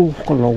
អូគីឡូ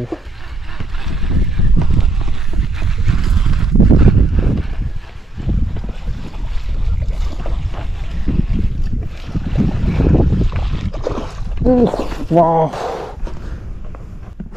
អូវ៉ា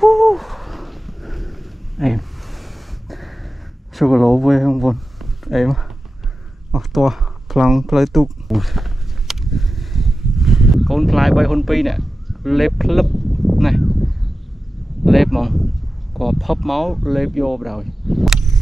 អូអេមសូគីឡូវិញបងប្អូនអេមអស់តោះប្លង់ផ្លូវទូកកូនផ្លាយ3ហ៊ុន2នេះលេបភ្លឹបណែលេបហ្មងគាត់ផឹបមកលេបយកបណ្ដោយ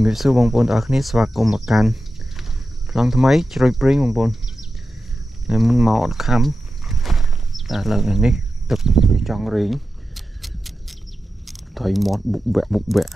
ជំរាបសួរបងប្អូនទាំងអស់គ្នាស្វាគមន៍មកកាន់ប្លង់ថ្មីជ្រោយព្រីងបងប្អូននៅមុនមកអត់ខំតែលើកនេះទឹកវាចង់រែងត្រីមាត់បុកបាក់បុកបាក់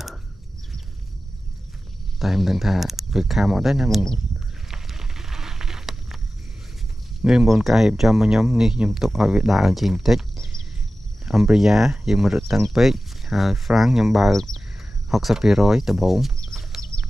តែមិនដឹងថាវាខំអត់ដែរណាបងប្អូននេះបងប្អូនកាយរៀបចំមកខ្ញុំនេះខ្ញុំទុកឲ្យវាដើរជាងបន្តិចអំប្រិយាយើងមករត់តឹងពេកហើយហ្វ្រាំងខ្ញុំបើក60%ដំបូង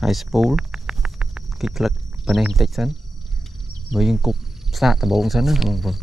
ហើយស្ពូលគេក្លឹកប៉ុណ្ណេះបន្តិចសិនមើលយើងគប់សាកដំបងសិនណាបងប្អូន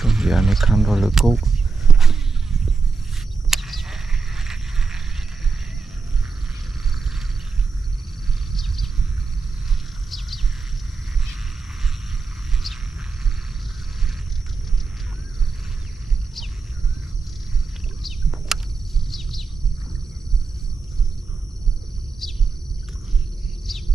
终于还没看到了沟。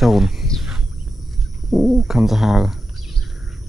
Cốc Mũi sồn Ú, cầm ra hà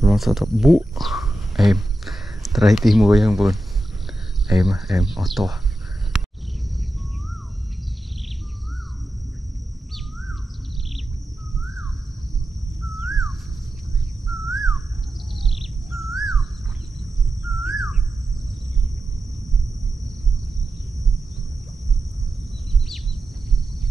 Luôn sợ thật bụ Em ត្រីទី1ហ្នឹងបង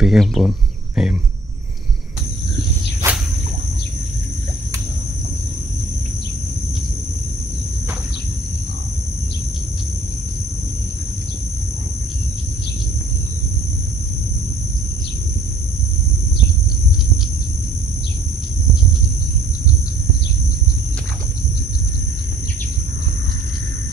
អេមអេមអត់តោះពីបង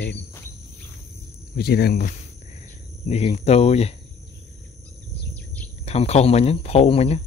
ប្អូនអេមអេមវិធីហ្នឹងបងនេះរឿងតូចឯងខំខុសមិញហ្នឹងផោមិញហ្នឹង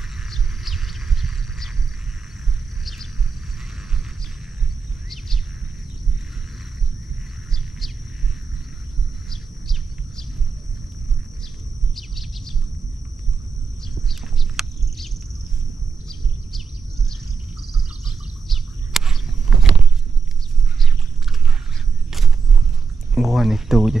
លើកចូលហើយ Ủa này tui chứ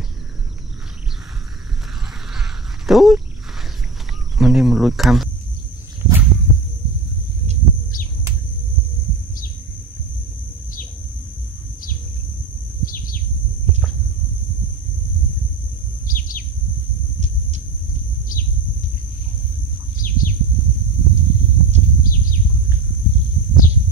Tui Mình đi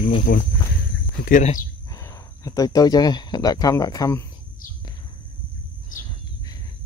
một lối khăm Ê mừng buồn Tiết đây Tôi tôi cho nghe Đã khăm đã khăm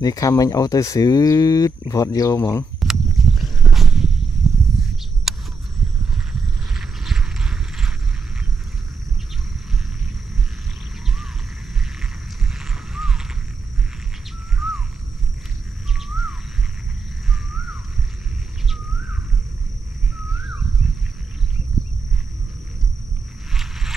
Đi khăm anh ô tôi xứ Vọt vô mỏng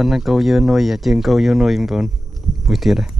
ប៉ុណ្ណាគោយើនុយអាជើងគោយើនុយបងប្អូនមួយទៀតហើយ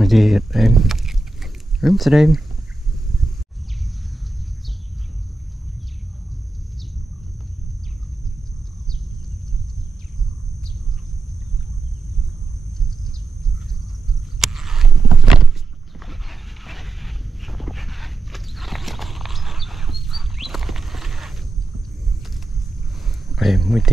មួយទៀតអេ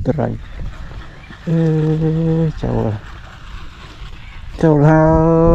ត់ត្រីអឺចូលចូលហើ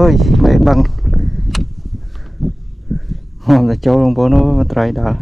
យបែបឹងមកតែចូលបងប្អូនអូយត្រីដល់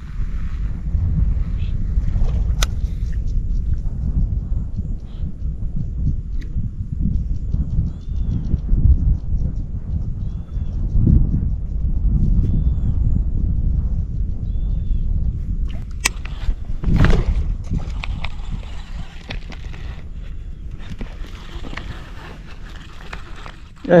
អឺ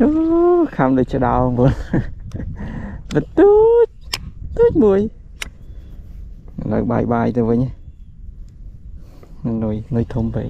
អូខំដូចឆ្ដោបងប្អូនបន្ទូចទូចមួយឥឡូវបាយបាយទៅវិញនឹងនុយនុយធំពេក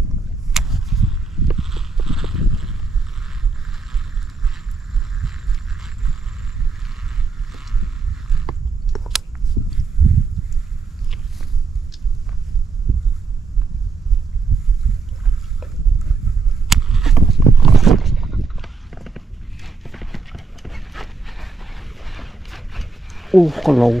ô có lâu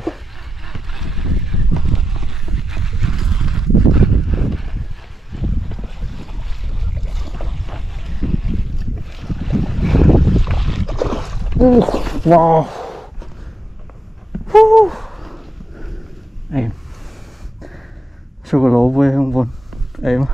ô wow Woo. em sô cô lỗ với không vốn em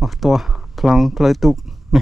à to plong plei tục nè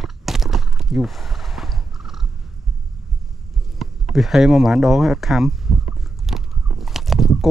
dù វាហេមកប្រហែលដងអត់ខំ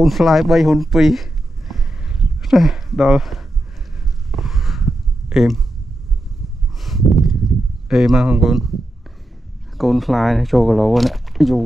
កូនផ្លែ3ហ៊ុន2ណាដល់អេមអេមកបងប្អូនកូនផ្លែចូលគីឡូណាយូ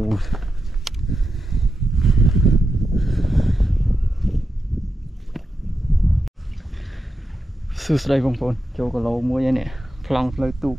សួស្តីបងប្អូនចូលគីឡូមួយហើយនេះប្លង់ផ្លូវទូក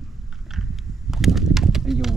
យូ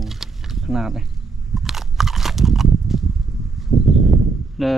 ខ្នាតនេះ នេះណែ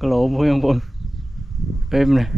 គីឡូមួយបងប្អូនពេលនេះ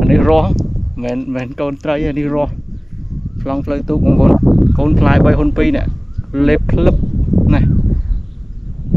អានេះរស់មិនមែនកូនត្រីអានេះរស់ប្លង់ផ្លូវទូកបងប្អូនកូនផ្លែ3ហ៊ុន2នេះលេបភ្លឹបណា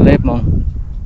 លេបហ្មង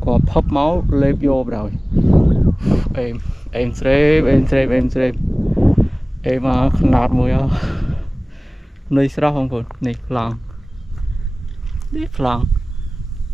គាត់ផឹបមកលេបយកបណ្ដោយអេមអេមស្រេបអេមស្រេបអេមស្រេបអេមកខ្នាតមួយអនុយស្រស់បងប្អូននេះប្លង់នេះប្លង់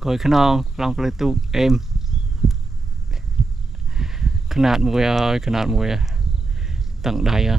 ក្រោយខ្នងប្លង់ផ្លូវទូកអេមຂະຫນາດមួយហើយຂະຫນາດមួយតឹងដៃហ៎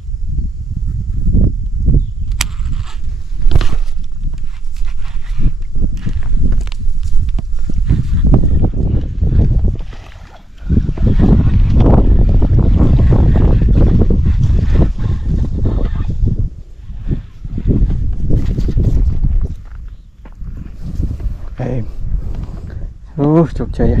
ô chụp chạy à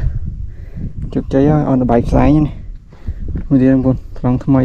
chụp chạy on the bike side nhé មួយទៀតបងប្អូនត្រង់ថ្មី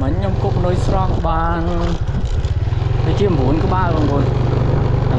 មិញខ្ញុំគុកនុយស្រស់បានដូចជា9ក្បាលបងប្អូនឥ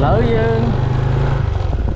ឡូវយើង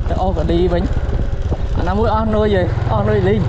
ទៅអូកាឌីវិញអាណាមួយអស់នុយហើយអស់នុយលីង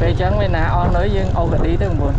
ពេលអញ្ចឹងវាណាអស់នុយយើងអូកាឌីទៅបងប្អូន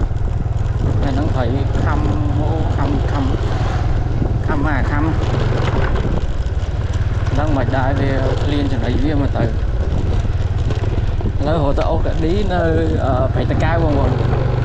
អាហ្នឹងត្រូវខំមកខំខំខំមកខំ ដឹងមិនដែរវាក្លៀនចំណៃវាមកទៅឥឡូវរត់ទៅអូកាឌីនៅព្រៃតកៅបងប្អូន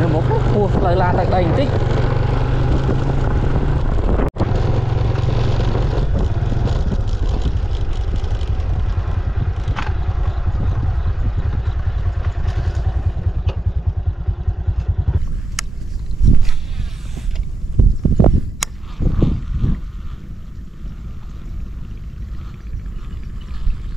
នៅមុខពោះផ្លូវឡានទឹកដីបន្តិច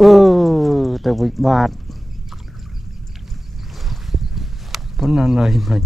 អឺទៅវិបាតប៉ុណ្ណាណៃមិញ